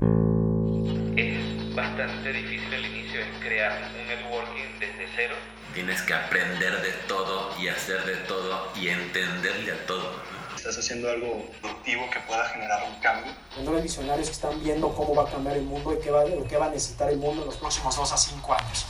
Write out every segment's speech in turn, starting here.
Es bastante difícil al inicio, es crear un networking desde cero. Tienes que aprender de todo y hacer de todo y entenderle a todo. Estás haciendo algo productivo que pueda generar un cambio. Hay visionarios que están viendo cómo va a cambiar el mundo y qué va, qué va a necesitar el mundo en los próximos 2 a 5 años.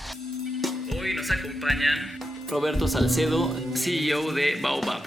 Hoy nos acompañan Roberto Salcedo, CEO de Baobab.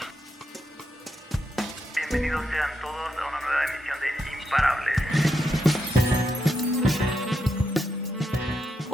Bienvenidos sean todos a una nueva emisión de Imparables.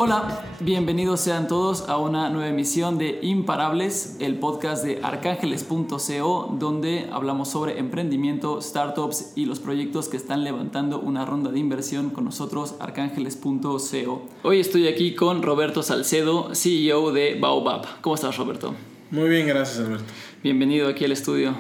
Hola, bienvenidos sean todos a una nueva emisión de Imparables, el podcast de arcángeles.co, donde hablamos sobre emprendimiento, startups y los proyectos que están levantando una ronda de inversión con nosotros, arcángeles.co. Hoy estoy aquí con Roberto Salcedo, CEO de Baobab. ¿Cómo estás, Roberto? Muy bien, gracias, Alberto. Bienvenido aquí al estudio.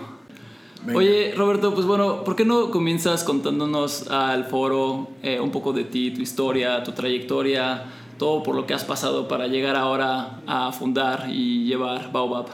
Venga. Oye, Roberto, pues bueno, ¿por qué no comienzas contándonos al foro eh, un poco de ti, tu historia, tu trayectoria, todo por lo que has pasado para llegar ahora a fundar y llevar Baobab?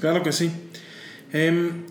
Claro que sí. Em,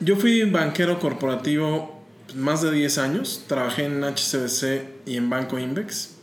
yo fui banquero corporativo más de 10 años. Trabajé en HCBC y en Banco Invex.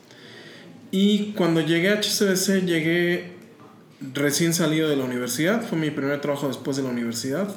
Y cuando llegué a HCBC, llegué recién salido de la universidad. Fue mi primer trabajo después de la universidad.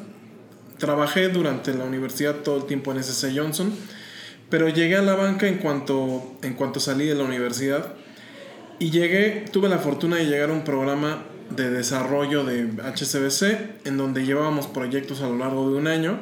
Trabajé durante la universidad todo el tiempo en SC Johnson. Pero llegué a la banca en cuanto, en cuanto salí de la universidad. Y llegué, tuve la fortuna de llegar a un programa de desarrollo de HCBC, en donde llevábamos proyectos a lo largo de un año,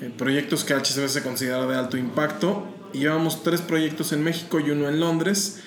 eh, proyectos que HCBC considera de alto impacto, y llevamos tres proyectos en México y uno en Londres,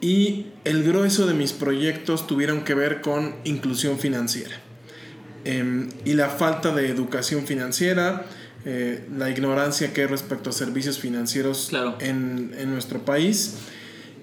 y el grueso de mis proyectos tuvieron que ver con inclusión financiera, eh, y la falta de educación financiera, eh, la ignorancia que hay respecto a servicios financieros Claro. en, en nuestro país.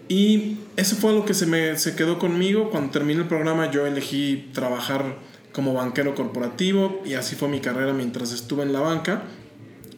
Y eso fue lo que se me se quedó conmigo. Cuando terminé el programa yo elegí trabajar como banquero corporativo y así fue mi carrera mientras estuve en la banca.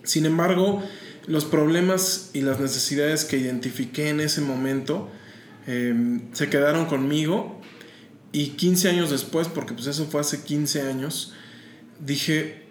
Sin embargo, los problemas y las necesidades que identifiqué en ese momento eh, se quedaron conmigo y 15 años después, porque pues eso fue hace 15 años, dije,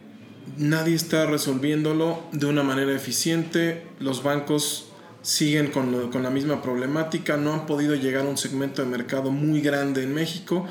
nadie está resolviéndolo de una manera eficiente, los bancos siguen con, lo- con la misma problemática, no han podido llegar a un segmento de mercado muy grande en México.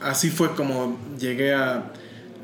Así fue como llegué a,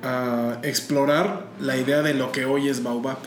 a explorar la idea de lo que hoy es Baobab.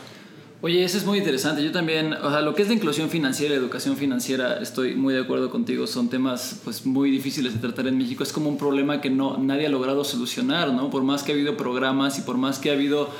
Oye, eso es muy interesante. Yo también, o sea, lo que es la inclusión financiera y educación financiera, estoy muy de acuerdo contigo. Son temas pues muy difíciles de tratar en México. Es como un problema que no nadie ha logrado solucionar, ¿no? Por más que ha habido programas y por más que ha habido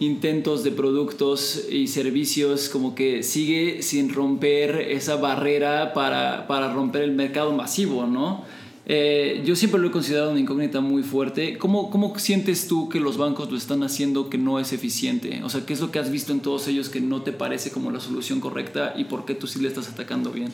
intentos de productos y servicios, como que sigue sin romper esa barrera para, para romper el mercado masivo, ¿no? Eh, yo siempre lo he considerado una incógnita muy fuerte. ¿Cómo, ¿Cómo sientes tú que los bancos lo están haciendo que no es eficiente? O sea, ¿qué es lo que has visto en todos ellos que no te parece como la solución correcta y por qué tú sí le estás atacando bien?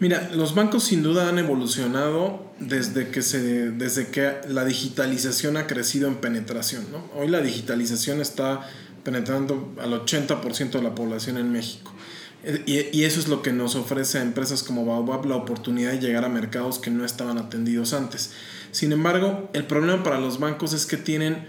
Mira, los bancos sin duda han evolucionado desde que, se, desde que la digitalización ha crecido en penetración. ¿no? Hoy la digitalización está penetrando al 80% de la población en México. Y, y eso es lo que nos ofrece a empresas como Baobab la oportunidad de llegar a mercados que no estaban atendidos antes. Sin embargo, el problema para los bancos es que tienen,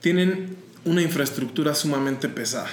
tienen una infraestructura sumamente pesada.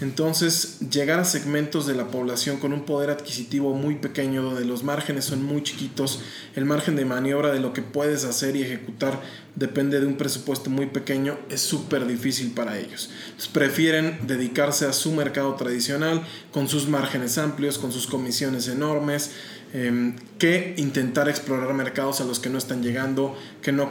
Entonces, llegar a segmentos de la población con un poder adquisitivo muy pequeño, donde los márgenes son muy chiquitos, el margen de maniobra de lo que puedes hacer y ejecutar depende de un presupuesto muy pequeño, es súper difícil para ellos. Entonces, prefieren dedicarse a su mercado tradicional, con sus márgenes amplios, con sus comisiones enormes, eh, que intentar explorar mercados a los que no están llegando, que no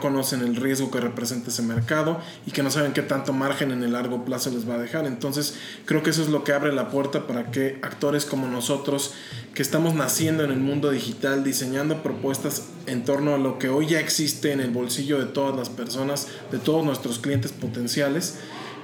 conocen el riesgo que representa ese mercado y que no saben qué tanto margen en el largo plazo les va a dejar. Entonces creo que eso es lo que abre la puerta para que actores como nosotros, que estamos naciendo en el mundo digital, diseñando propuestas en torno a lo que hoy ya existe en el bolsillo de todas las personas, de todos nuestros clientes potenciales,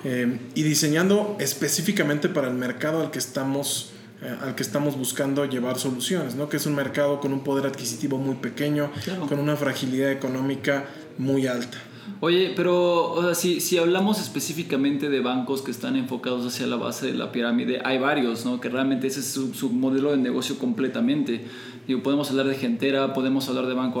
eh, y diseñando específicamente para el mercado al que estamos eh, al que estamos buscando llevar soluciones, ¿no? que es un mercado con un poder adquisitivo muy pequeño, Claro. con una fragilidad económica muy alta. Oye, pero o sea, si, si hablamos específicamente de bancos que están enfocados hacia la base de la pirámide, hay varios, ¿no? Que realmente ese es su, su modelo de negocio completamente. Digo, podemos hablar de Gentera, podemos hablar de Banco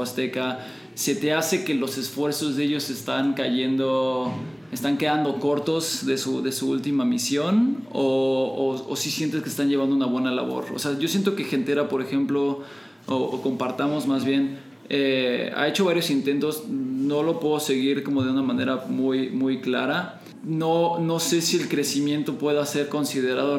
Azteca. ¿Se te hace que los esfuerzos de ellos están cayendo, están quedando cortos de su, de su última misión? ¿O, o, o si sientes que están llevando una buena labor? O sea, yo siento que Gentera, por ejemplo, o, o compartamos más bien, eh, ha hecho varios intentos, no lo puedo seguir como de una manera muy, muy clara. No, no sé si el crecimiento pueda ser considerado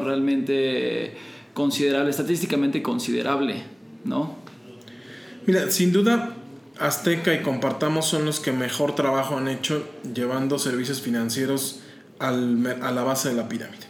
realmente considerable, estadísticamente considerable, ¿no? Mira, sin duda, Azteca y Compartamos son los que mejor trabajo han hecho llevando servicios financieros al a la base de la pirámide.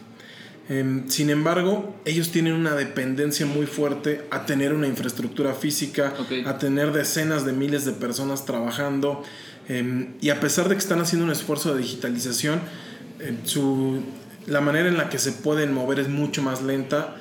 Em, sin embargo, ellos tienen una dependencia muy fuerte a tener una infraestructura física, a tener decenas de miles de personas trabajando. em, y a pesar de que están haciendo un esfuerzo de digitalización, em, su, la manera en la que se pueden mover es mucho más lenta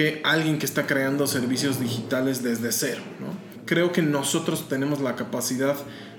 que alguien que está creando servicios digitales desde cero. ¿no? Creo que nosotros tenemos la capacidad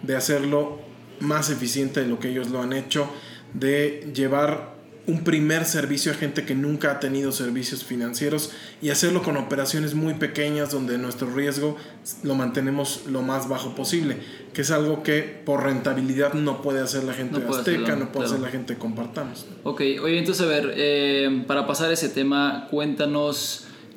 de hacerlo más eficiente de lo que ellos lo han hecho, de llevar un primer servicio a gente que nunca ha tenido servicios financieros y hacerlo con operaciones muy pequeñas donde nuestro riesgo lo mantenemos lo más bajo posible, que es algo que por rentabilidad no puede hacer la gente No de Azteca, hacerlo, no puede claro. hacer la gente de Compartamos. Ok, oye, entonces a ver, eh, para pasar ese tema, cuéntanos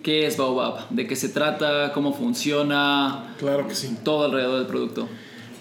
qué es Baobab, de qué se trata, cómo funciona, Claro que sí. todo alrededor del producto.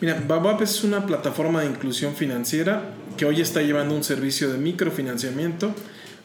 Mira, Babab es una plataforma de inclusión financiera que hoy está llevando un servicio de microfinanciamiento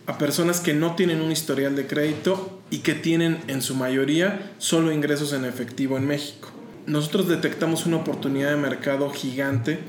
a personas que no tienen un historial de crédito y que tienen en su mayoría solo ingresos en efectivo en México. Nosotros detectamos una oportunidad de mercado gigante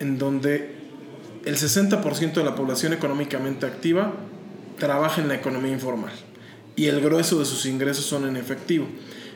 en donde el 60% de la población económicamente activa trabaja en la economía informal y el grueso de sus ingresos son en efectivo.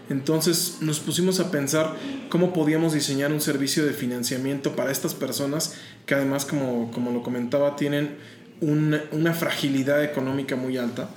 Entonces nos pusimos a pensar cómo podíamos diseñar un servicio de financiamiento para estas personas que además, como, como lo comentaba, tienen una, fragilidad económica muy alta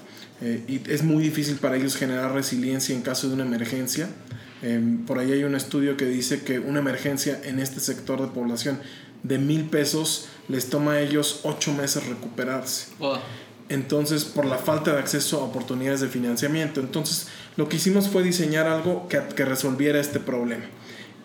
eh, y es muy difícil para ellos generar resiliencia en caso de una emergencia. Eh, por ahí hay un estudio que dice que una emergencia en este sector de población de mil pesos les toma a ellos ocho meses recuperarse. Oh, Entonces, por la falta de acceso a oportunidades de financiamiento. Entonces, lo que hicimos fue diseñar algo que, que resolviera este problema.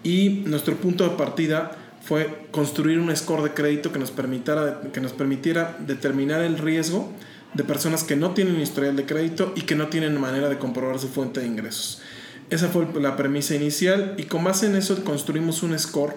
Y nuestro punto de partida fue construir un score de crédito que nos, permitiera, que nos permitiera determinar el riesgo de personas que no tienen historial de crédito y que no tienen manera de comprobar su fuente de ingresos. Esa fue la premisa inicial y con base en eso construimos un score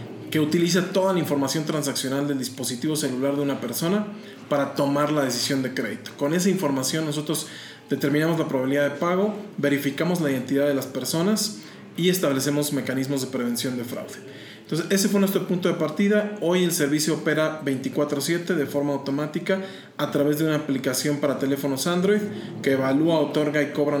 que utiliza toda la información transaccional del dispositivo celular de una persona para tomar la decisión de crédito. Con esa información nosotros determinamos la probabilidad de pago, verificamos la identidad de las personas y establecemos mecanismos de prevención de fraude. Entonces, ese fue nuestro punto de partida. Hoy el servicio opera 24/7 de forma automática a través de una aplicación para teléfonos Android que evalúa, otorga y cobra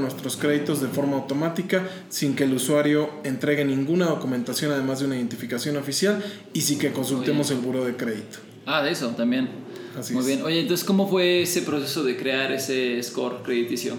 nuestros créditos de forma automática sin que el usuario entregue ninguna documentación además de una identificación oficial y sin que consultemos el buro de crédito. Ah, de eso también. Así Muy es. bien. Oye, entonces, ¿cómo fue ese proceso de crear ese score crediticio?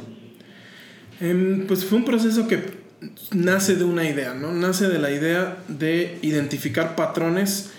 Em, pues fue un proceso que nace de una idea, ¿no? Nace de la idea de identificar patrones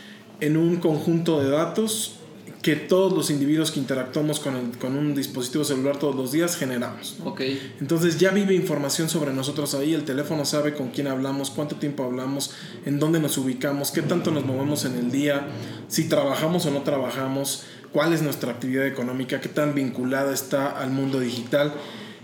en un conjunto de datos que todos los individuos que interactuamos con, el- con un dispositivo celular todos los días generamos. ¿no? Ok. Entonces ya vive información sobre nosotros ahí, el teléfono sabe con quién hablamos, cuánto tiempo hablamos, en dónde nos ubicamos, qué tanto nos movemos en el día, si trabajamos o no trabajamos, cuál es nuestra actividad económica, qué tan vinculada está al mundo digital.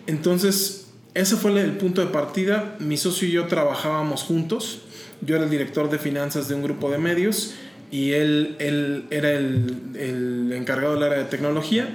Entonces, ese fue el punto de partida. Mi socio y yo trabajábamos juntos. Yo era el director de finanzas de un grupo de medios y él, él era el, el encargado del área de tecnología.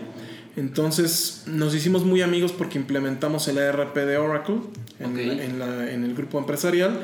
Entonces nos hicimos muy amigos porque implementamos el ERP de Oracle en, Ok. en la- en el grupo empresarial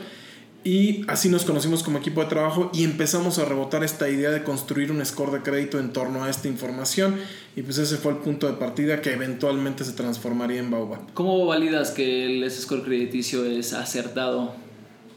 y así nos conocimos como equipo de trabajo y empezamos a rebotar esta idea de construir un score de crédito en torno a esta información y pues ese fue el punto de partida que eventualmente se transformaría en Baobab. ¿Cómo validas que el ese score crediticio es acertado?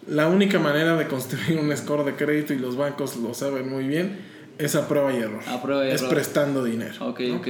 La única manera de construir un score de crédito y los bancos lo saben muy bien es a prueba y error. A prueba y es error. prestando dinero. Ok, ¿no?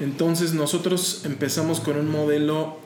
Entonces nosotros empezamos con un modelo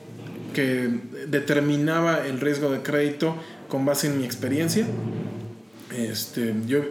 que determinaba el riesgo de crédito con base en mi experiencia. Este, yo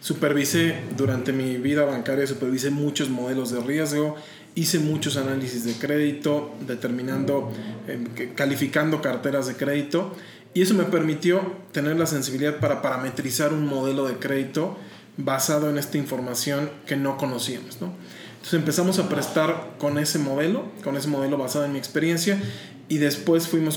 supervisé durante mi vida bancaria, supervisé muchos modelos de riesgo, hice muchos análisis de crédito, determinando, eh, calificando carteras de crédito y eso me permitió tener la sensibilidad para parametrizar un modelo de crédito basado en esta información que no conocíamos. ¿no? Entonces empezamos a prestar con ese modelo, con ese modelo basado en mi experiencia y después fuimos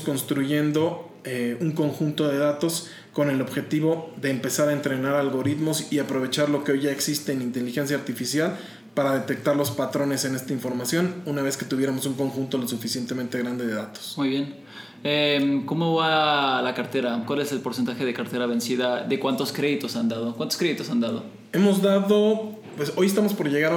construyendo eh, un conjunto de datos con el objetivo de empezar a entrenar algoritmos y aprovechar lo que hoy ya existe en inteligencia artificial para detectar los patrones en esta información una vez que tuviéramos un conjunto lo suficientemente grande de datos. Muy bien. Eh, ¿Cómo va la cartera? ¿Cuál es el porcentaje de cartera vencida? ¿De cuántos créditos han dado? ¿Cuántos créditos han dado? Hemos dado, pues hoy estamos por llegar a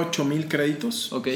8000 créditos. Ok.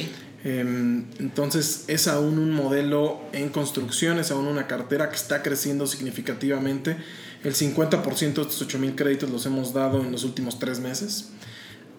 Em, entonces es aún un modelo en construcción, es aún una cartera que está creciendo significativamente. El 50% de estos 8000 créditos los hemos dado en los últimos tres meses.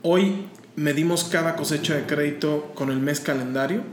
Hoy medimos cada cosecha de crédito con el mes calendario.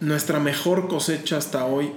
Nuestra mejor cosecha hasta hoy,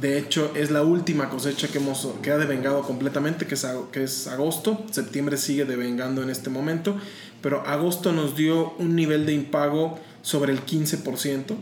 de hecho, es la última cosecha que, hemos, que ha devengado completamente, que es, que es agosto. Septiembre sigue devengando en este momento, pero agosto nos dio un nivel de impago sobre el 15%,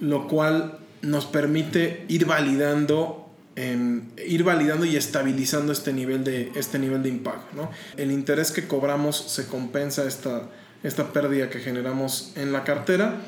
lo cual nos permite ir validando em, ir validando y estabilizando este nivel de, este nivel de impago. ¿no? El interés que cobramos se compensa esta, esta pérdida que generamos en la cartera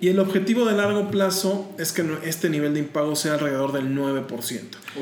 y el objetivo de largo plazo es que este nivel de impago sea alrededor del 9%.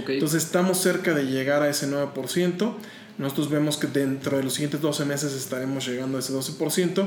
Ok. Entonces estamos cerca de llegar a ese 9%. Nosotros vemos que dentro de los siguientes 12 meses estaremos llegando a ese 12%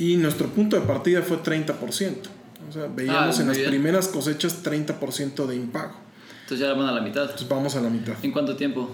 y nuestro punto de partida fue 30%. O sea, veíamos Ah, en las bien. primeras cosechas 30% de impago. Entonces ya van a la mitad. Entonces vamos a la mitad. ¿En cuánto tiempo?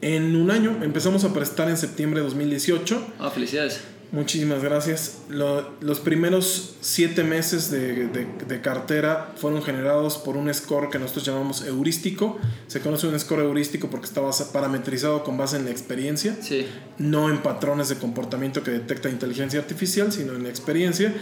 En un año empezamos a prestar en septiembre de 2018. Ah, felicidades. Muchísimas gracias. Lo- los primeros siete meses de, de- de cartera fueron generados por un score que nosotros llamamos heurístico. Se conoce un score heurístico porque está basa- parametrizado con base en la experiencia, Sí. no en patrones de comportamiento que detecta inteligencia artificial, sino en la experiencia.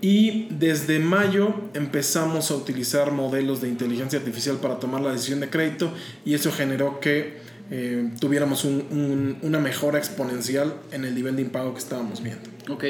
Y desde mayo empezamos a utilizar modelos de inteligencia artificial para tomar la decisión de crédito y eso generó que eh, tuviéramos un- un- una mejora exponencial en el nivel de impago que estábamos viendo. Ok.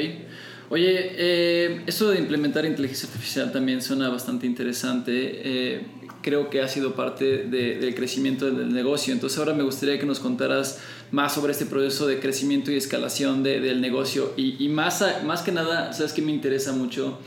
Oye, eh, eso de implementar inteligencia artificial también suena bastante interesante. Eh, creo que ha sido parte de- del crecimiento del negocio. Entonces ahora me gustaría que nos contaras más sobre este proceso de crecimiento y escalación de- del negocio. Y, y más, a- más que nada, ¿sabes qué me interesa mucho?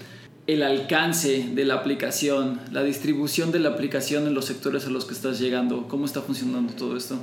El alcance de la aplicación, la distribución de la aplicación en los sectores a los que estás llegando. ¿Cómo está funcionando todo esto?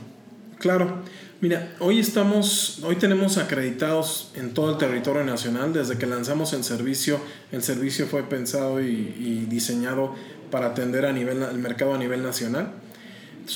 Claro, mira, hoy estamos, hoy tenemos acreditados en todo el territorio nacional. Desde que lanzamos el servicio, el servicio fue pensado y, diseñado para atender a nivel, el mercado a nivel nacional.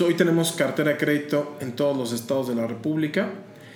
Hoy tenemos cartera de crédito en todos los estados de la República.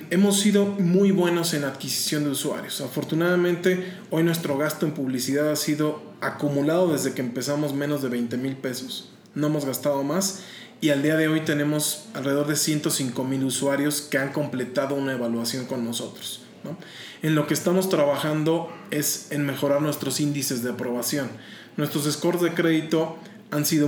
Hemos sido muy buenos en adquisición de usuarios. Afortunadamente, hoy nuestro gasto en publicidad ha sido acumulado desde que empezamos menos de 20 mil pesos. No hemos gastado más y al día de hoy tenemos alrededor de 105 mil usuarios que han completado una evaluación con nosotros. ¿no? En lo que estamos trabajando es en mejorar nuestros índices de aprobación. Nuestros scores de crédito han sido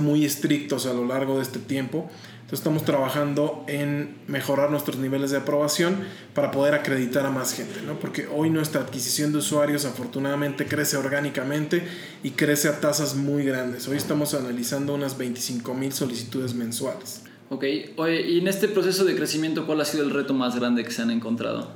muy estrictos a lo largo de este tiempo. Entonces estamos trabajando en mejorar nuestros niveles de aprobación para poder acreditar a más gente, ¿no? Porque hoy nuestra adquisición de usuarios afortunadamente crece orgánicamente y crece a tasas muy grandes. Hoy estamos analizando unas 25 mil solicitudes mensuales. Ok, oye, y en este proceso de crecimiento, ¿cuál ha sido el reto más grande que se han encontrado?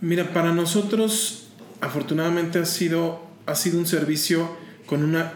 Mira, para nosotros afortunadamente ha sido, ha sido un servicio con una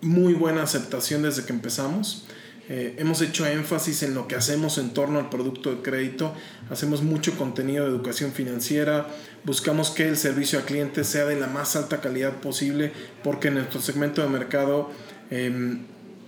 muy buena aceptación desde que empezamos. Eh, hemos hecho énfasis en lo que hacemos en torno al producto de crédito, hacemos mucho contenido de educación financiera, buscamos que el servicio al cliente sea de la más alta calidad posible porque en nuestro segmento de mercado eh,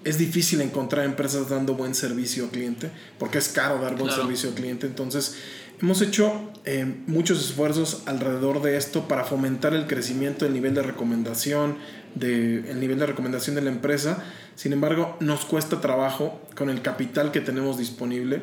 es difícil encontrar empresas dando buen servicio al cliente porque es caro dar buen Claro. servicio al cliente. Entonces hemos hecho eh, muchos esfuerzos alrededor de esto para fomentar el crecimiento del nivel de recomendación, de, el nivel de recomendación de la empresa. Sin embargo, nos cuesta trabajo con el capital que tenemos disponible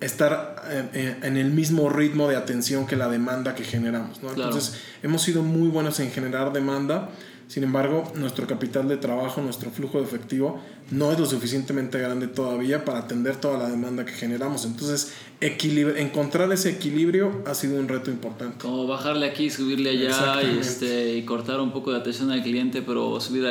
estar eh, eh, en el mismo ritmo de atención que la demanda que generamos. ¿no? Claro. Entonces, hemos sido muy buenos en generar demanda. Sin embargo, nuestro capital de trabajo, nuestro flujo de efectivo no es lo suficientemente grande todavía para atender toda la demanda que generamos. Entonces, encontrar ese equilibrio ha sido un reto importante. Como bajarle aquí, subirle allá y, este, y cortar un poco de atención al cliente, pero subir el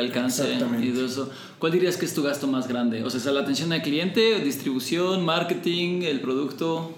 alcance y todo eso. ¿Cuál dirías que es tu gasto más grande? O sea, ¿es la atención al cliente, distribución, marketing, el producto?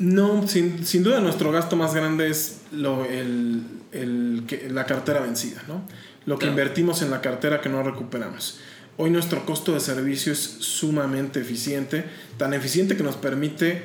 No, sin, sin duda nuestro gasto más grande es lo, el, el la cartera vencida, ¿no? Lo que invertimos en la cartera que no recuperamos. Hoy nuestro costo de servicio es sumamente eficiente, tan eficiente que nos permite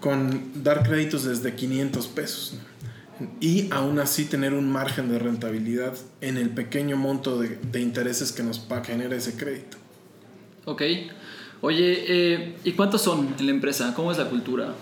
con dar créditos desde 500 pesos ¿no? y aún así tener un margen de rentabilidad en el pequeño monto de, de intereses que nos genera ese crédito. Ok. Oye, eh, ¿y cuántos son en la empresa? ¿Cómo es la cultura?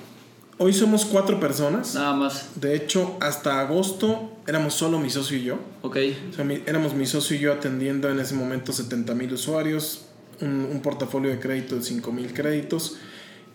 Hoy somos cuatro personas. Nada más. De hecho, hasta agosto éramos solo mi socio y yo. Ok. O sea, mi- éramos mi socio y yo atendiendo en ese momento 70 mil usuarios, un, un portafolio de crédito de 5 mil créditos.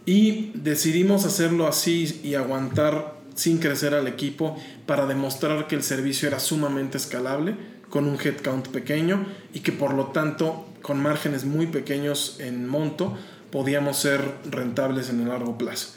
Y decidimos hacerlo así y aguantar sin crecer al equipo para demostrar que el servicio era sumamente escalable, con un headcount pequeño y que por lo tanto, con márgenes muy pequeños en monto, podíamos ser rentables en el largo plazo.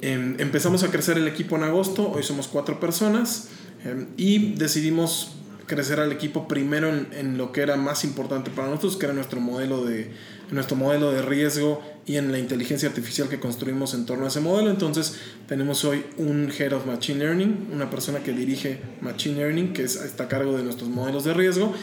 Em, empezamos a crecer el equipo en agosto, hoy somos cuatro personas em, y decidimos crecer al equipo primero en, en lo que era más importante para nosotros, que era nuestro modelo de, nuestro modelo de riesgo y en la inteligencia artificial que construimos en torno a ese modelo. Entonces tenemos hoy un Head of Machine Learning, una persona que dirige Machine Learning, que es- está a cargo de nuestros modelos de riesgo.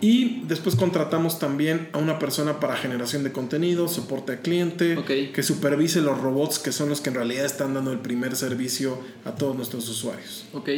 Y después contratamos también a una persona para generación de contenido, soporte al cliente, que supervise los robots que son los que en realidad están dando el primer servicio a todos nuestros usuarios. Ok.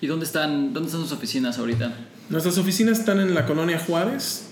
¿Y dónde están, dónde están sus oficinas ahorita? Nuestras oficinas están en la colonia Juárez,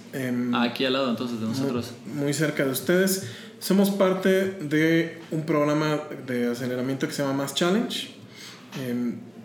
Ah, aquí al lado entonces de nosotros. muy cerca de ustedes. Somos parte de un programa de aceleramiento que se llama Mass Challenge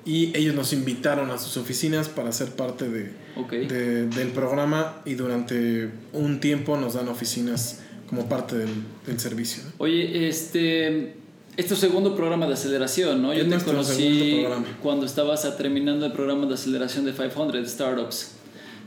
y ellos nos invitaron a sus oficinas para ser parte de, Ok. de- del programa y durante un tiempo nos dan oficinas como parte del, del servicio. ¿no? Oye, este. Es tu segundo programa de aceleración, ¿no? Yo te conocí cuando estabas terminando el programa de aceleración de 500 Startups.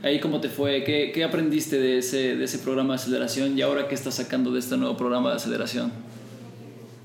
Ahí, ¿cómo te fue? ¿Qué, qué aprendiste de ese, de ese programa de aceleración y ahora qué estás sacando de este nuevo programa de aceleración?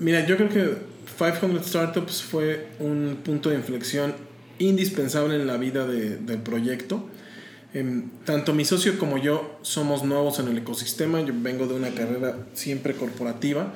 Mira, yo creo que 500 Startups fue un punto de inflexión indispensable en la vida de- del proyecto. Em, tanto mi socio como yo somos nuevos en el ecosistema, yo vengo de una carrera siempre corporativa,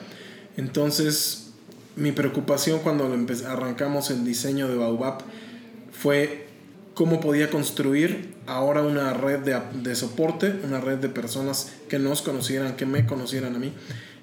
entonces mi preocupación cuando arrancamos el diseño de Baobab fue cómo podía construir ahora una red de, de soporte, una red de personas que nos conocieran, que me conocieran a mí,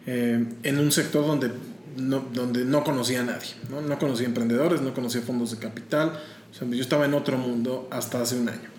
eh, en un sector donde no, donde no conocía a nadie, ¿no? no conocía emprendedores, no conocía fondos de capital, o sea, yo estaba en otro mundo hasta hace un año.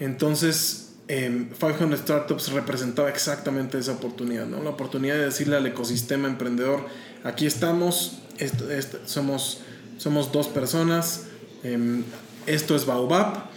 Entonces, em, 500 Startups representaba exactamente esa oportunidad, ¿no? La oportunidad de decirle al ecosistema emprendedor, aquí estamos, esto- esto- somos, somos dos personas, em, esto es Baobab,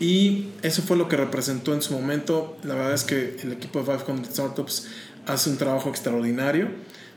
y eso fue lo que representó en su momento. La verdad es que el equipo de 500 Startups hace un trabajo extraordinario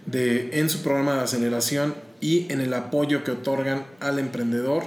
de, en su programa de aceleración y en el apoyo que otorgan al emprendedor.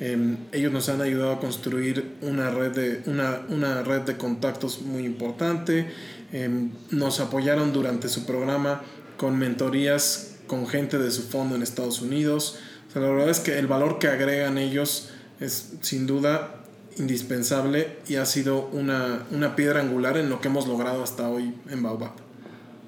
Eh, ellos nos han ayudado a construir una red de, una, una red de contactos muy importante. Eh, nos apoyaron durante su programa con mentorías con gente de su fondo en Estados Unidos. La verdad es que el valor que agregan ellos es sin duda indispensable y ha sido una, una piedra angular en lo que hemos logrado hasta hoy en Baobab.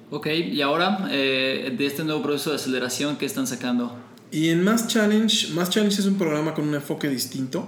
Ok, y ahora, eh, de este nuevo proceso de aceleración, ¿qué están sacando? Y en Mass Challenge, Mass Challenge es un programa con un enfoque distinto.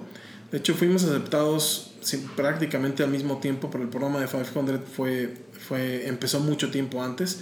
De hecho, fuimos aceptados prácticamente al mismo tiempo, pero el programa de 500 fue, fue, empezó mucho tiempo antes.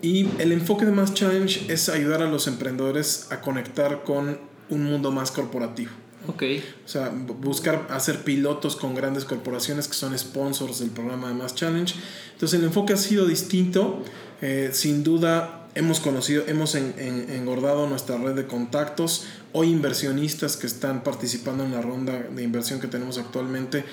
Y el enfoque de Mass Challenge es ayudar a los emprendedores a conectar con un mundo más corporativo. Ok, O sea, bu- buscar hacer pilotos con grandes corporaciones que son sponsors del programa de Mass Challenge. Entonces el enfoque ha sido distinto. Eh, sin duda hemos conocido, hemos en- en- engordado nuestra red de contactos. Hoy inversionistas que están participando en la ronda de inversión que tenemos actualmente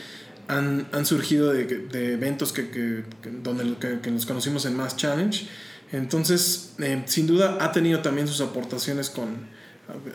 han, han surgido de, de eventos que, que- que- donde que, que nos conocimos en Mass Challenge. Entonces, eh, sin duda ha tenido también sus aportaciones con,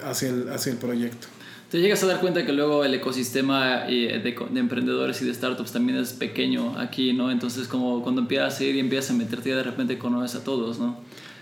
hacia, el, hacia el proyecto. Te llegas a dar cuenta que luego el ecosistema eh, de, de emprendedores y de startups también es pequeño aquí, ¿no? Entonces como cuando empiezas a ir y empiezas a meterte ya de repente conoces a todos, ¿no?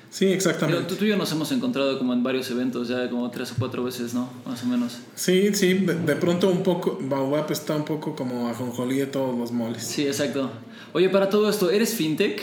Sí, exactamente. Pero tú, tú y yo nos hemos encontrado como en varios eventos ya como tres o cuatro veces, ¿no? Más o menos. Sí, sí, de, de pronto un poco, Baobab está un poco como ajonjolí de todos los moles. Sí, exacto. Oye, para todo esto, ¿eres fintech?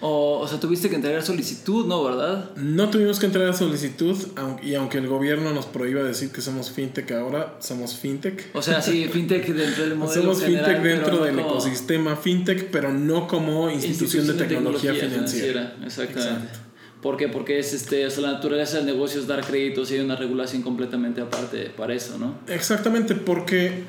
O, o sea, tuviste que entregar solicitud, ¿no? ¿Verdad? No tuvimos que entregar solicitud y aunque el gobierno nos prohíba decir que somos fintech ahora, somos fintech. O sea, sí, fintech dentro del modelo Somos general, fintech dentro del como ecosistema fintech, pero no como institución, de tecnología, financiera. Exactamente. Exacto. ¿Por qué? Porque es este, o sea, la naturaleza del negocio es dar créditos y hay una regulación completamente aparte para eso, ¿no? Exactamente, porque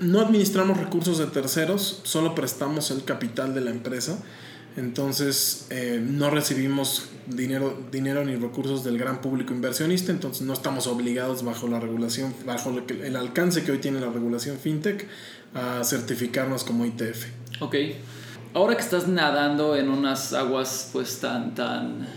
no administramos recursos de terceros, solo prestamos el capital de la empresa. Entonces eh, no recibimos dinero, dinero ni recursos del gran público inversionista, entonces no estamos obligados bajo la regulación, bajo el alcance que hoy tiene la regulación fintech, a certificarnos como ITF. Ok. Ahora que estás nadando en unas aguas pues tan, tan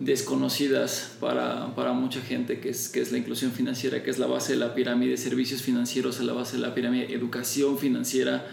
desconocidas para, para mucha gente, que es, que es la inclusión financiera, que es la base de la pirámide, servicios financieros es la base de la pirámide, educación financiera.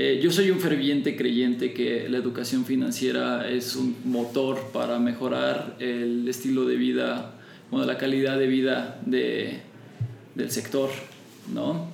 Eh, yo soy un ferviente creyente que la educación financiera es un motor para mejorar el estilo de vida, bueno, la calidad de vida de, del sector, ¿no?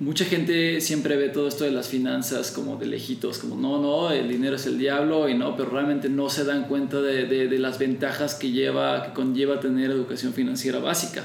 Mucha gente siempre ve todo esto de las finanzas como de lejitos, como no, no, el dinero es el diablo y no, pero realmente no se dan cuenta de, de- de las ventajas que lleva, que conlleva tener educación financiera básica.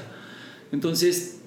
Entonces,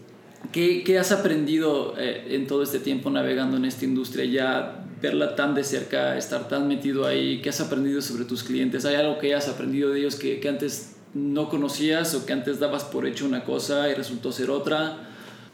¿qué, qué has aprendido eh, en todo este tiempo navegando en esta industria? Ya verla tan de cerca, estar tan metido ahí, ¿qué has aprendido sobre tus clientes? ¿Hay algo que hayas aprendido de ellos que, que antes no conocías o que antes dabas por hecho una cosa y resultó ser otra?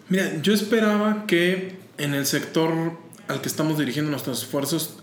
Mira, yo esperaba que en el sector al que estamos dirigiendo nuestros esfuerzos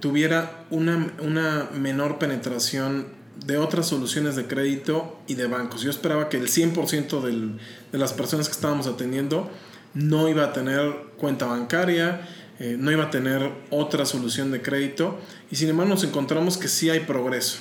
tuviera una, una menor penetración de otras soluciones de crédito y de bancos. Yo esperaba que el 100% del- de las personas que estábamos atendiendo no iba a tener cuenta bancaria, eh, no iba a tener otra solución de crédito y sin embargo nos encontramos que sí hay progreso.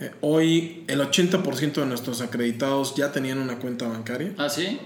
Eh, hoy el 80% de nuestros acreditados ya tenían una cuenta bancaria. ¿Ah, sí?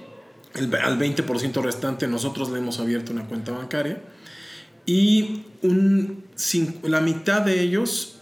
El, al 20% restante nosotros le hemos abierto una cuenta bancaria y un, la mitad de ellos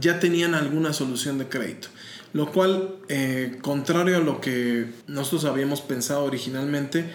ya tenían alguna solución de crédito. Lo cual, eh, contrario a lo que nosotros habíamos pensado originalmente,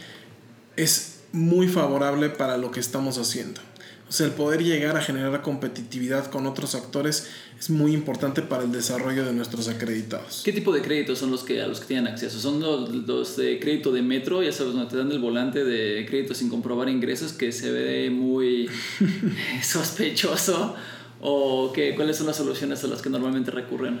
es muy favorable para lo que estamos haciendo. O sea, el poder llegar a generar competitividad con otros actores es muy importante para el desarrollo de nuestros acreditados. ¿Qué tipo de créditos son los que a los que tienen acceso? ¿Son los, los de crédito de metro? Ya sabes, donde te dan el volante de crédito sin comprobar ingresos que se ve muy sospechoso. ¿O qué, cuáles son las soluciones a las que normalmente recurren?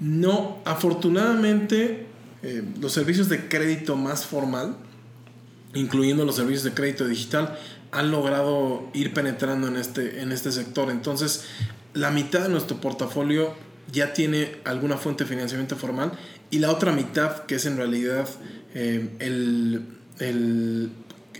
No, afortunadamente eh, los servicios de crédito más formal, incluyendo los servicios de crédito digital, han logrado ir penetrando en este, en este sector. Entonces, la mitad de nuestro portafolio ya tiene alguna fuente de financiamiento formal y la otra mitad, que es en realidad eh, el, el,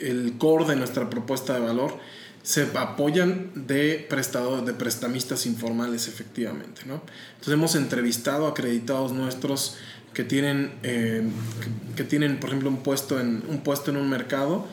el core de nuestra propuesta de valor, se apoyan de prestadores, de prestamistas informales, efectivamente, ¿no? Entonces hemos entrevistado acreditados nuestros que tienen, eh, que, que tienen, por ejemplo, un puesto, en, un puesto en un mercado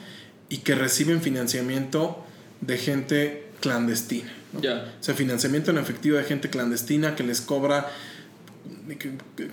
y que reciben financiamiento de gente clandestina. ¿no? Ya. O sea, financiamiento en efectivo de gente clandestina que les cobra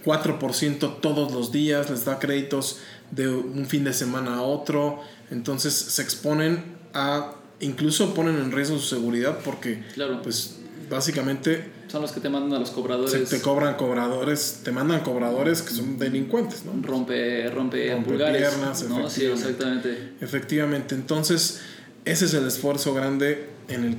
4% todos los días, les da créditos de un fin de semana a otro, entonces se exponen a, incluso ponen en riesgo su seguridad porque, Claro. pues, básicamente Son los que te mandan a los cobradores. se te cobran cobradores, te mandan cobradores que son delincuentes, ¿no? rompe, rompe, Rompe pulgares. piernas, ¿no? Sí, exactamente. Efectivamente, entonces ese es el esfuerzo grande en el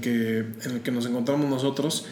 que, en el que nos encontramos nosotros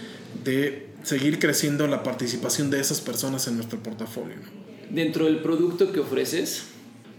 de seguir creciendo la participación de esas personas en nuestro portafolio. ¿no? Dentro del producto que ofreces,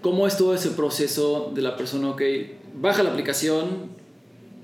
¿cómo es todo ese proceso de la persona, ok, baja la aplicación,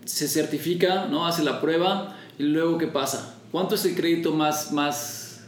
se certifica, ¿no? hace la prueba y luego qué pasa? ¿Cuánto es el crédito más, más,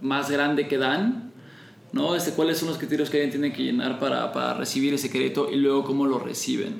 más grande que dan? ¿no? Este, ¿Cuáles son los criterios que alguien tiene que llenar para, para recibir ese crédito y luego cómo lo reciben?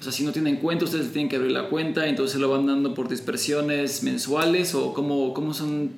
O sea, si no tienen cuenta, ustedes tienen que abrir la cuenta, entonces lo van dando por dispersiones mensuales o cómo, cómo son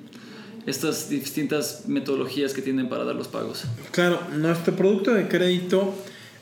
estas distintas metodologías que tienen para dar los pagos. Claro, nuestro producto de crédito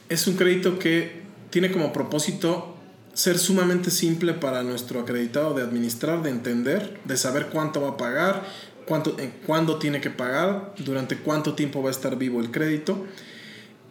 es un crédito que tiene como propósito ser sumamente simple para nuestro acreditado de administrar, de entender, de saber cuánto va a pagar, cuánto, eh, cuándo tiene que pagar, durante cuánto tiempo va a estar vivo el crédito.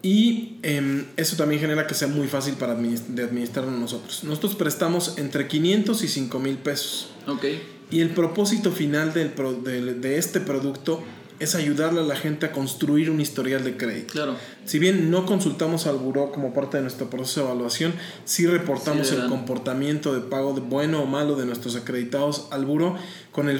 Y em, eso también genera que sea muy fácil para administ- de administrar nosotros. Nosotros prestamos entre 500 y 5 mil pesos. Ok. Y el propósito final del pro- del- de, este producto es ayudarle a la gente a construir un historial de crédito. Claro. Si bien no consultamos al buró como parte de nuestro proceso de evaluación, sí reportamos Sí, el comportamiento de pago de bueno o malo de nuestros acreditados al buró con el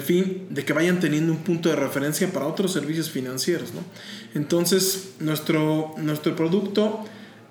fin de que vayan teniendo un punto de referencia para otros servicios financieros. ¿no? Entonces, nuestro, nuestro producto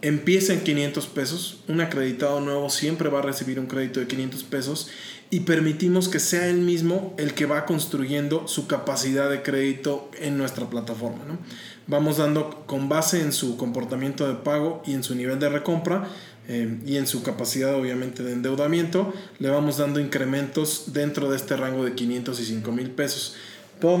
empieza en 500 pesos. Un acreditado nuevo siempre va a recibir un crédito de 500 pesos y permitimos que sea él mismo el que va construyendo su capacidad de crédito en nuestra plataforma. ¿no? Vamos dando con base en su comportamiento de pago y en su nivel de recompra eh, y en su capacidad obviamente de endeudamiento, le vamos dando incrementos dentro de este rango de 500 y 5 mil pesos. Todos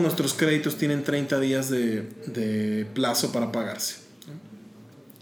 nuestros créditos tienen 30 días de, de plazo para pagarse.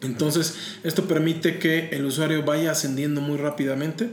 Entonces, esto permite que el usuario vaya ascendiendo muy rápidamente.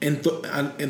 En-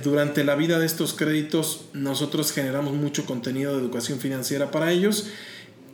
durante la vida de estos créditos, nosotros generamos mucho contenido de educación financiera para ellos.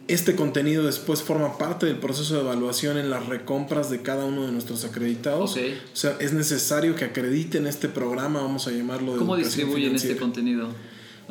Este contenido después forma parte del proceso de evaluación en las recompras de cada uno de nuestros acreditados. O sea, es necesario que acrediten este programa, vamos a llamarlo de ¿Cómo distribuyen este contenido?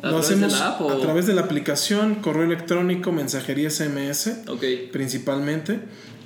¿A Lo través hacemos app a través de la aplicación, correo electrónico, mensajería SMS principalmente.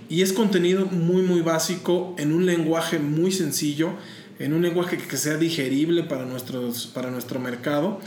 Y es contenido muy, muy básico, en un lenguaje muy sencillo, en un lenguaje que sea digerible para, nuestros, para nuestro mercado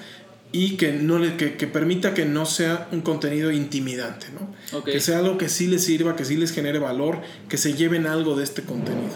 y que, no le, que, que permita que no sea un contenido intimidante, ¿no? Que sea algo que sí les sirva, que sí les genere valor, que se lleven algo de este contenido.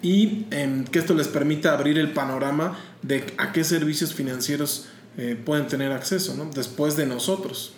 Y em, que esto les permita abrir el panorama de a qué servicios financieros eh, pueden tener acceso, ¿no? Después de nosotros.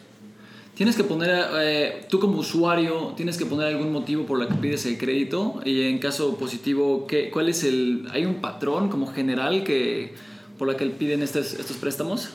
Tienes que poner, eh, tú como usuario, tienes que poner algún motivo por la que pides el crédito y en caso positivo, ¿qué, ¿cuál es el, hay un patrón como general que por la que piden estos, estos préstamos?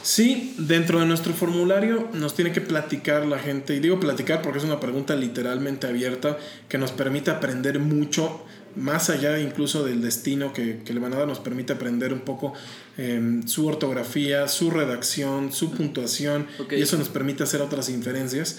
Sí, dentro de nuestro formulario nos tiene que platicar la gente, y digo platicar porque es una pregunta literalmente abierta que nos permite aprender mucho, más allá incluso del destino que, que le van a dar, nos permite aprender un poco eh, su ortografía, su redacción, su puntuación, Ok. y eso nos permite hacer otras inferencias.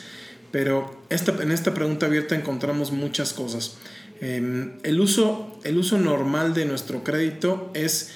Pero esta, en esta pregunta abierta encontramos muchas cosas. Eh, el, uso, el uso normal de nuestro crédito es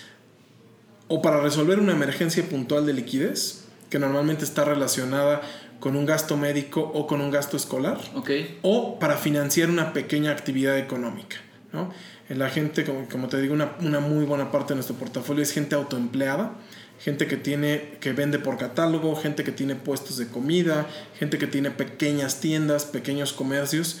o para resolver una emergencia puntual de liquidez, que normalmente está relacionada con un gasto médico o con un gasto escolar, Ok. o para financiar una pequeña actividad económica. ¿No? La gente, como, como te digo, una, una muy buena parte de nuestro portafolio es gente autoempleada, gente que, tiene, que vende por catálogo, gente que tiene puestos de comida, gente que tiene pequeñas tiendas, pequeños comercios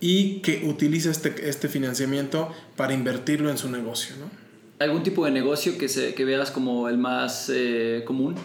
y que utiliza este, este financiamiento para invertirlo en su negocio. ¿no? ¿Algún tipo de negocio que, se, que veas como el más eh, común?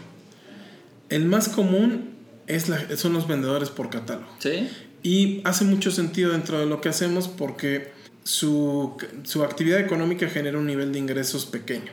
El más común es la- son los vendedores por catálogo. ¿Sí? Y hace mucho sentido dentro de lo que hacemos porque su, su actividad económica genera un nivel de ingresos pequeño.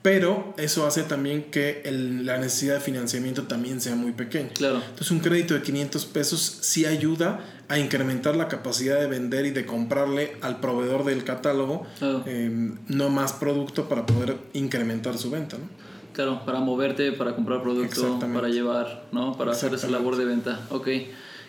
Pero eso hace también que el- la necesidad de financiamiento también sea muy pequeña. Claro. Entonces un crédito de 500 pesos sí ayuda a incrementar la capacidad de vender y de comprarle al proveedor del catálogo Claro. eh, no más producto para poder incrementar su venta. ¿no? Claro, para moverte, para comprar producto, para llevar, ¿no? Para hacer esa labor de venta. Ok.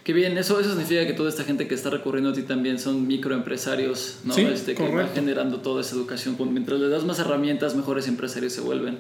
Qué bien, eso, eso significa que toda esta gente que está recurriendo a ti también son microempresarios, ¿no? Sí, este, que van generando toda esa educación. Mientras les das más herramientas, mejores empresarios se vuelven,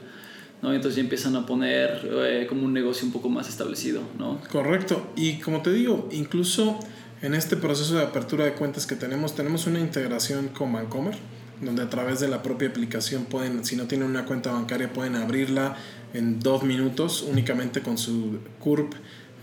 ¿no? Entonces ya empiezan a poner eh, como un negocio un poco más establecido, ¿no? Correcto. Y como te digo, incluso en este proceso de apertura de cuentas que tenemos, tenemos una integración con Bancomer, donde a través de la propia aplicación pueden, si no tienen una cuenta bancaria, pueden abrirla en dos minutos únicamente con su CURP,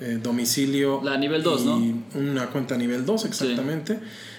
eh, domicilio. La nivel dos, y ¿no? Una cuenta nivel 2, exactamente.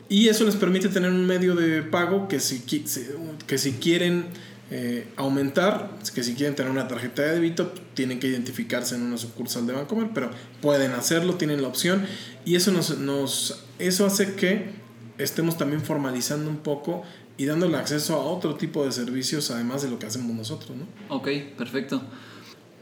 Y eso les permite tener un medio de pago que si- que si quieren eh, aumentar, que si quieren tener una tarjeta de débito, tienen que identificarse en una sucursal de Bancomer, pero pueden hacerlo, tienen la opción. Y eso, nos, nos, eso hace que estemos también formalizando un poco y dándole acceso a otro tipo de servicios, además de lo que hacemos nosotros. ¿no? Ok, perfecto.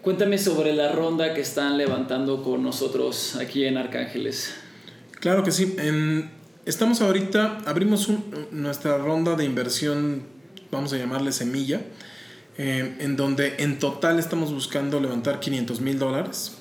Cuéntame sobre la ronda que están levantando con nosotros aquí en Arcángeles. Claro que sí. Estamos ahorita, abrimos nuestra ronda de inversión, vamos a llamarle semilla, eh, en donde en total estamos buscando levantar 500 mil dólares.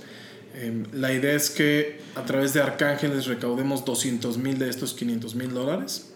Eh, la idea es que a través de Arcángeles recaudemos 200 mil de estos 500 mil dólares.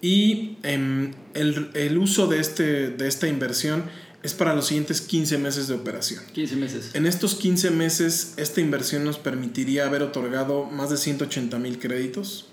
Y em, el, el uso de, este, de esta inversión es para los siguientes 15 meses de operación. 15 meses. En estos 15 meses, esta inversión nos permitiría haber otorgado más de 180 mil créditos,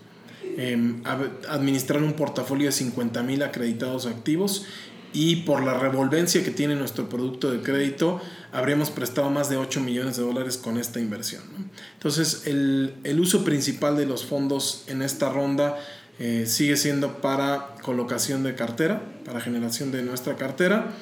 ab- administrar un portafolio de 50 mil acreditados activos y por la revolvencia que tiene nuestro producto de crédito, habríamos prestado más de 8 millones de dólares con esta inversión. ¿no? Entonces, el, el uso principal de los fondos en esta ronda eh, sigue siendo para colocación de cartera, para generación de nuestra cartera.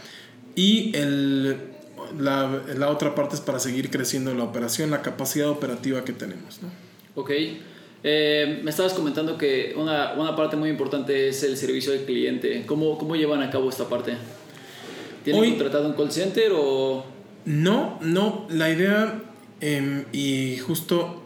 Y el, la, la otra parte es para seguir creciendo la operación, la capacidad operativa que tenemos. ¿no? Ok. Eh, me estabas comentando que una, una parte muy importante es el servicio al cliente. ¿Cómo, cómo llevan a cabo esta parte? ¿Tienen Hoy- contratado un call center o...? No, no, la idea em, y justo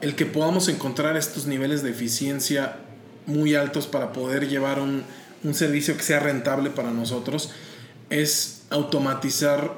el que podamos encontrar estos niveles de eficiencia muy altos para poder llevar un, un servicio que sea rentable para nosotros es automatizar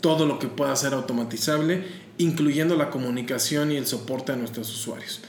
todo lo que pueda ser automatizable, incluyendo la comunicación y el soporte a nuestros usuarios.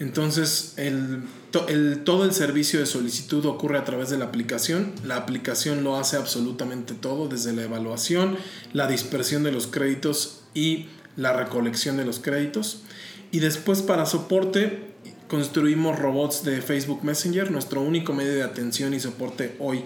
Entonces, el, to- el- todo el servicio de solicitud ocurre a través de la aplicación. La aplicación lo hace absolutamente todo, desde la evaluación, la dispersión de los créditos y la recolección de los créditos. Y después para soporte construimos robots de Facebook Messenger. Nuestro único medio de atención y soporte hoy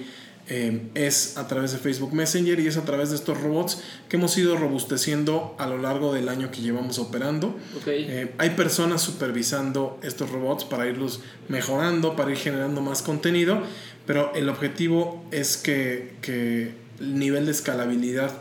eh, es a través de Facebook Messenger y es a través de estos robots que hemos ido robusteciendo a lo largo del año que llevamos operando. Ok. Eh, hay personas supervisando estos robots para irlos mejorando, para ir generando más contenido, pero el objetivo es que, que el nivel de escalabilidad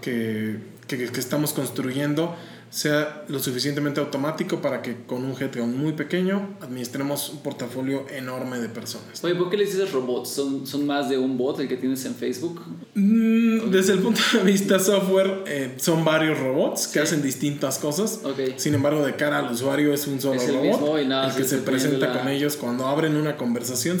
que, que- que estamos construyendo sea lo suficientemente automático para que con un headcount muy pequeño administremos un portafolio enorme de personas. Oye, ¿por qué les dices robots? ¿Son, ¿Son más de un bot el que tienes en Facebook? Mm, Desde el punto de vista software, eh, son varios robots que Sí. hacen distintas cosas. Sin embargo, de cara al usuario es un solo Es el robot. mismo y nada, el que se presenta la- con ellos cuando abren una conversación,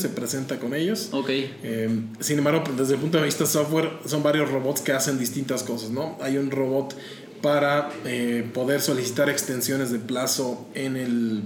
se presenta con ellos. Eh, sin embargo, pues, desde el punto de vista software, son varios robots que hacen distintas cosas, ¿no? Hay un robot para eh, poder solicitar extensiones de plazo en el,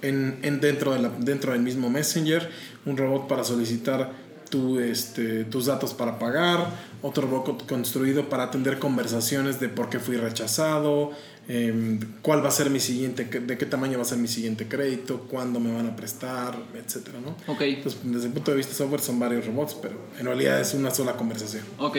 en, en dentro, de la, dentro del mismo Messenger, un robot para solicitar tu, este, tus datos para pagar, otro robot construido para atender conversaciones de por qué fui rechazado, eh, cuál va a ser mi siguiente, de qué tamaño va a ser mi siguiente crédito, cuándo me van a prestar, etcétera, ¿no? Ok. Entonces, desde el punto de vista software son varios robots, pero en realidad es una sola conversación. Ok.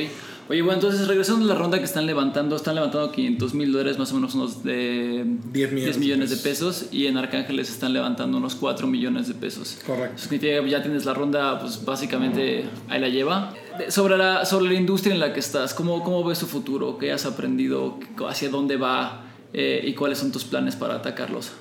Oye, bueno, entonces regresando a la ronda que están levantando, están levantando 500 mil dólares, más o menos unos de 10 millones 10 millones de de pesos, y en Arcángeles están levantando unos 4 millones de pesos. Correcto. Que ya tienes la ronda, pues básicamente ahí la lleva. Sobre la, sobre la industria en la que estás, ¿cómo, cómo ves tu futuro? ¿Qué has aprendido? ¿Hacia dónde va? Eh, ¿Y cuáles son tus planes para atacarlos?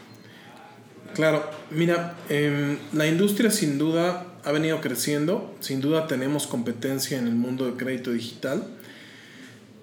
Claro, mira, em, la industria sin duda ha venido creciendo, sin duda tenemos competencia en el mundo de crédito digital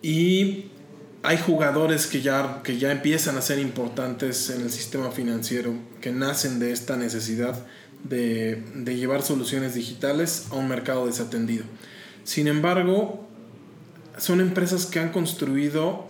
y hay jugadores que ya, que ya empiezan a ser importantes en el sistema financiero, que nacen de esta necesidad de, de llevar soluciones digitales a un mercado desatendido. Sin embargo, son empresas que han construido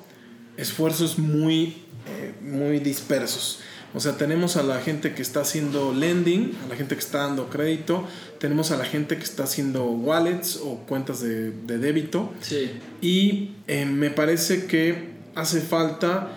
esfuerzos muy, eh, muy dispersos. O sea, tenemos a la gente que está haciendo lending, a la gente que está dando crédito, tenemos a la gente que está haciendo wallets o cuentas de, de débito. Sí. Y eh, me parece que hace falta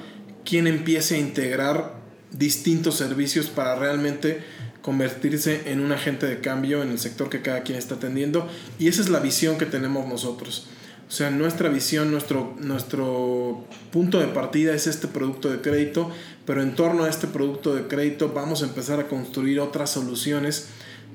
quien empiece a integrar distintos servicios para realmente convertirse en un agente de cambio en el sector que cada quien está atendiendo. Y esa es la visión que tenemos nosotros. O sea, nuestra visión, nuestro, nuestro punto de partida es este producto de crédito, pero en torno a este producto de crédito vamos a empezar a construir otras soluciones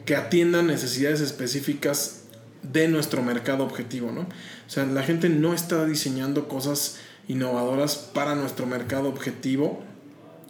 que atiendan necesidades específicas de nuestro mercado objetivo, ¿no? O sea, la gente no está diseñando cosas innovadoras para nuestro mercado objetivo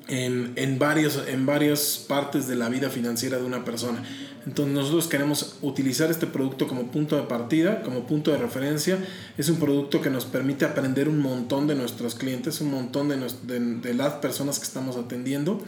en, en, varios, en varias partes de la vida financiera de una persona. Entonces nosotros queremos utilizar este producto como punto de partida, como punto de referencia. Es un producto que nos permite aprender un montón de nuestros clientes, un montón de, nos- de, de las personas que estamos atendiendo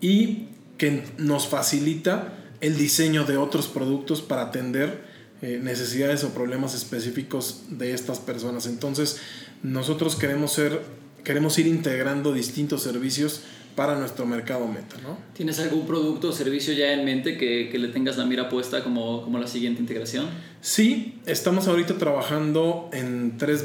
y que nos facilita el diseño de otros productos para atender eh, necesidades o problemas específicos de estas personas. Entonces, nosotros queremos ser, queremos ir integrando distintos servicios para nuestro mercado meta, ¿no? ¿Tienes algún producto o servicio ya en mente que, que le tengas la mira puesta como, como la siguiente integración? Sí, estamos ahorita trabajando en tres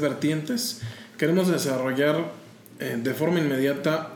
vertientes. Queremos desarrollar eh, de forma inmediata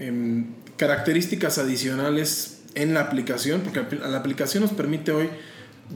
em, características adicionales en la aplicación, porque la aplicación nos permite hoy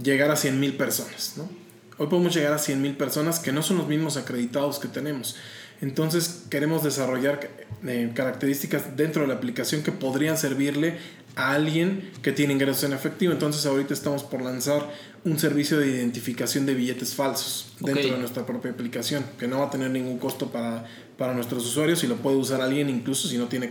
llegar a 100.000 personas, ¿no? Hoy podemos llegar a 100.000 personas que no son los mismos acreditados que tenemos. Entonces queremos desarrollar eh, características dentro de la aplicación que podrían servirle a alguien que tiene ingresos en efectivo. Entonces ahorita estamos por lanzar un servicio de identificación de billetes falsos dentro de nuestra propia aplicación, que no va a tener ningún costo para, para nuestros usuarios y lo puede usar alguien incluso si no tiene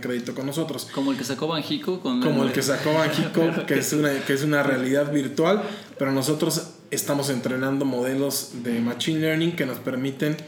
crédito con nosotros. Como el que sacó Banjico con Como el que sacó Banjico, que es una, que es una realidad virtual, pero nosotros estamos entrenando modelos de Machine Learning que nos permiten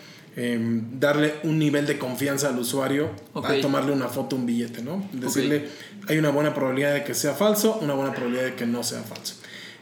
eh, darle un nivel de confianza al usuario Ok. a tomarle una foto, un billete, ¿no? Decirle, hay una buena probabilidad de que sea falso, una buena probabilidad de que no sea falso.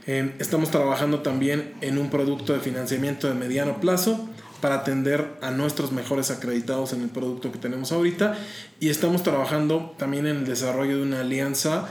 Eh, estamos trabajando también en un producto de financiamiento de mediano plazo para atender a nuestros mejores acreditados en el producto que tenemos ahorita y estamos trabajando también en el desarrollo de una alianza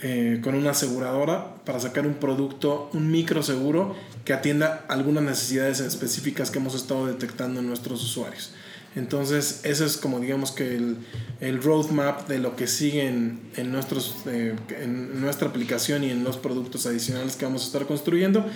eh, con una aseguradora para sacar un producto, un microseguro que atienda algunas necesidades específicas que hemos estado detectando en nuestros usuarios. Entonces, ese es como digamos que el, el roadmap de lo que sigue en, en nuestros, eh, en nuestra aplicación y en los productos adicionales que vamos a estar construyendo.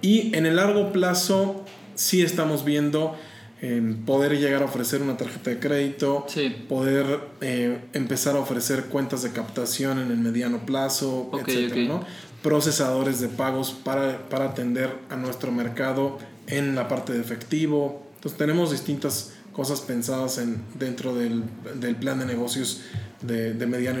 Y en el largo plazo, sí estamos viendo eh, poder llegar a ofrecer una tarjeta de crédito, Sí. poder eh, empezar a ofrecer cuentas de captación en el mediano plazo, Ok, etcétera, ok. ¿no? procesadores de pagos para, para atender a nuestro mercado en la parte de efectivo. Entonces tenemos distintas cosas pensadas en, dentro del, del plan de negocios de, de mediano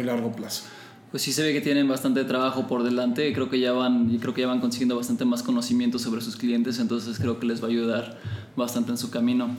y largo plazo. Pues sí se ve que tienen bastante trabajo por delante creo que ya van creo que ya van consiguiendo bastante más conocimiento sobre sus clientes, entonces creo que les va a ayudar bastante en su camino.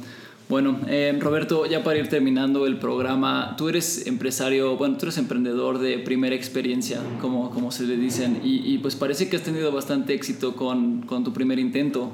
Bueno, eh, Roberto, ya para ir terminando el programa, tú eres empresario, bueno, tú eres emprendedor de primera experiencia, como, como se le dicen, y, y pues parece que has tenido bastante éxito con, con tu primer intento.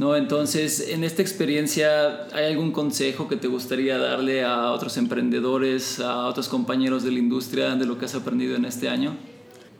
¿no? Entonces, en esta experiencia, ¿hay algún consejo que te gustaría darle a otros emprendedores, a otros compañeros de la industria de lo que has aprendido en este año?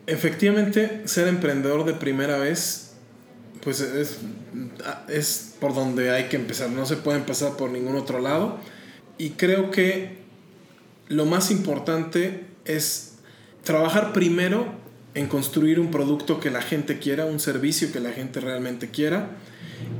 Efectivamente, ser emprendedor de primera vez, pues es, es por donde hay que empezar. No se puede empezar por ningún otro lado. Y creo que lo más importante es trabajar primero en construir un producto que la gente quiera, un servicio que la gente realmente quiera.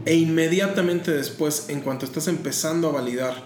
E inmediatamente después, en cuanto estás empezando a validar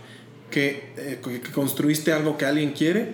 que, eh, que construiste algo que alguien quiere,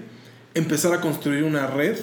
empezar a construir una red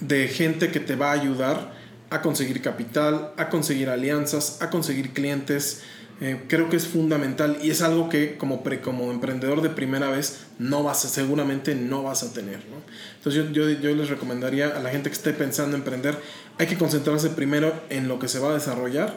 de gente que te va a ayudar a conseguir capital, a conseguir alianzas, a conseguir clientes. Eh, creo que es fundamental y es algo que como, pre- como emprendedor de primera vez no vas seguramente no vas a tener. ¿no? Entonces yo, yo, les recomendaría a la gente que esté pensando en emprender, hay que concentrarse primero en lo que se va a desarrollar,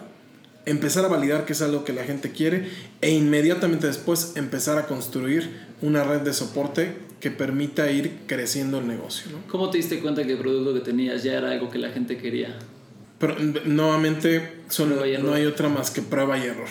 empezar a validar que es algo que la gente quiere e inmediatamente después empezar a construir una red de soporte que permita ir creciendo el negocio. ¿Cómo te diste cuenta que el producto que tenías ya era algo que la gente quería? Pero nuevamente solo no hay otra más que prueba y error.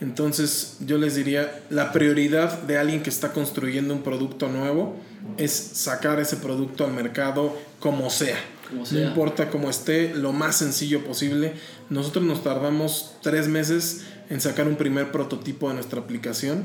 Entonces yo les diría, la prioridad de alguien que está construyendo un producto nuevo es sacar ese producto al mercado como sea. Como No sea. importa cómo esté, lo más sencillo posible. Nosotros nos tardamos tres meses en sacar un primer prototipo de nuestra aplicación.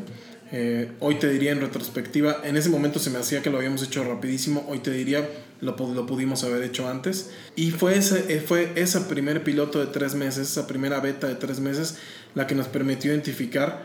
Eh, hoy te diría en retrospectiva, en ese momento se me hacía que lo habíamos hecho rapidísimo, hoy te diría lo, lo pudimos haber hecho antes. Y fue ese, eh, fue ese primer piloto de tres meses, esa primera beta de tres meses, la que nos permitió identificar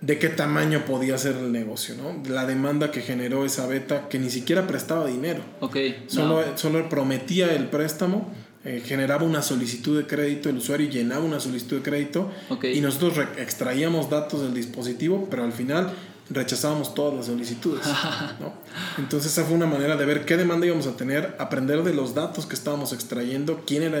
de qué tamaño podía ser el negocio, ¿no? La demanda que generó esa beta que ni siquiera prestaba dinero. Ok, Solo, no. solo prometía el préstamo, eh, generaba una solicitud de crédito, el usuario llenaba una solicitud de crédito Ok. y nosotros extraíamos datos del dispositivo, pero al final rechazábamos todas las solicitudes. ¿no? Entonces esa fue una manera de ver qué demanda íbamos a tener, aprender de los datos que estábamos extrayendo, quién era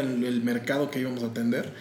el, el mercado que íbamos a atender.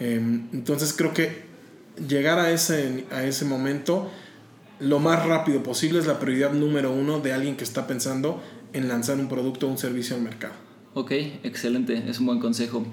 Eh, entonces creo que llegar a ese, a ese momento lo más rápido posible es la prioridad número uno de alguien que está pensando en lanzar un producto o un servicio al mercado. Ok, excelente, es un buen consejo.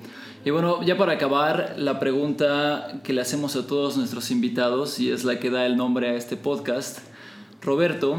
Y bueno, ya para acabar, la pregunta que le hacemos a todos nuestros invitados y es la que da el nombre a este podcast. Roberto,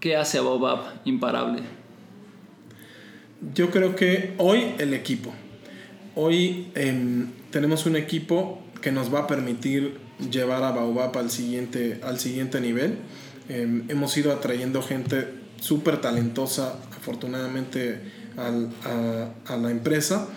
¿qué hace a Baobab imparable? Yo creo que hoy el equipo. Hoy em, tenemos un equipo que nos va a permitir llevar a Baobab al siguiente, al siguiente nivel. Em, hemos ido atrayendo gente súper talentosa, afortunadamente, al- a, a la empresa.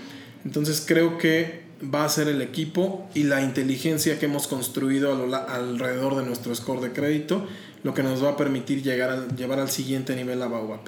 Entonces creo que va a ser el equipo y la inteligencia que hemos construido a alrededor de nuestro score de crédito lo que nos va a permitir llegar al, llevar al siguiente nivel a Baobab.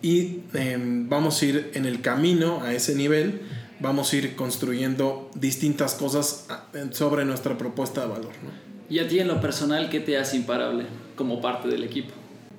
Y em, vamos a ir en el camino a ese nivel, vamos a ir construyendo distintas cosas a- sobre nuestra propuesta de valor. ¿no? Y a ti en lo personal, ¿qué te hace imparable como parte del equipo?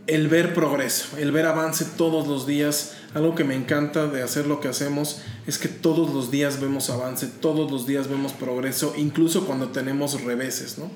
El ver progreso, el ver avance todos los días. Algo que me encanta de hacer lo que hacemos es que todos los días vemos avance, todos los días vemos progreso, incluso cuando tenemos reveses, ¿no?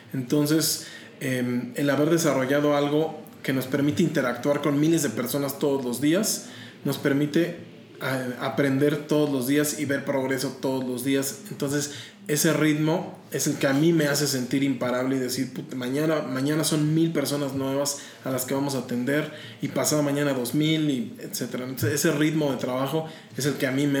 Entonces, eh, el haber desarrollado algo que nos permite interactuar con miles de personas todos los días, nos permite eh, aprender todos los días y ver progreso todos los días. Entonces, ese ritmo es el que a mí me hace sentir imparable y decir, "Puta, mañana, mañana son mil personas nuevas a las que vamos a atender y pasado mañana dos mil y etcétera. Entonces, ese ritmo de trabajo es el que a mí me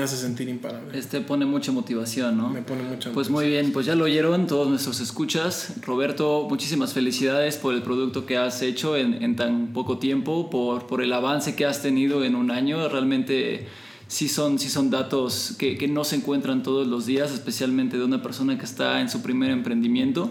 hace sentir imparable. Este pone mucha motivación, ¿no? Me pone mucha Pues muy bien, pues ya lo oyeron todos nuestros escuchas. Roberto, muchísimas felicidades por el producto que has hecho en, en tan poco tiempo, por, por el avance que has tenido en un año. Realmente sí son, sí son datos que, que no se encuentran todos los días, especialmente de una persona que está en su primer emprendimiento.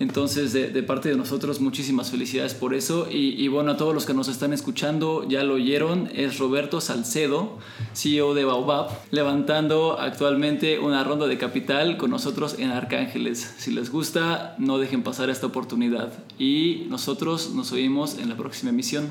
Entonces, de, parte de nosotros, muchísimas felicidades por eso. Y, y bueno, a todos los que nos están escuchando, ya lo oyeron, es Roberto Salcedo, CEO de Baobab, levantando actualmente una ronda de capital con nosotros en Arcángeles. Si les gusta, no dejen pasar esta oportunidad. Y nosotros nos oímos en la próxima emisión.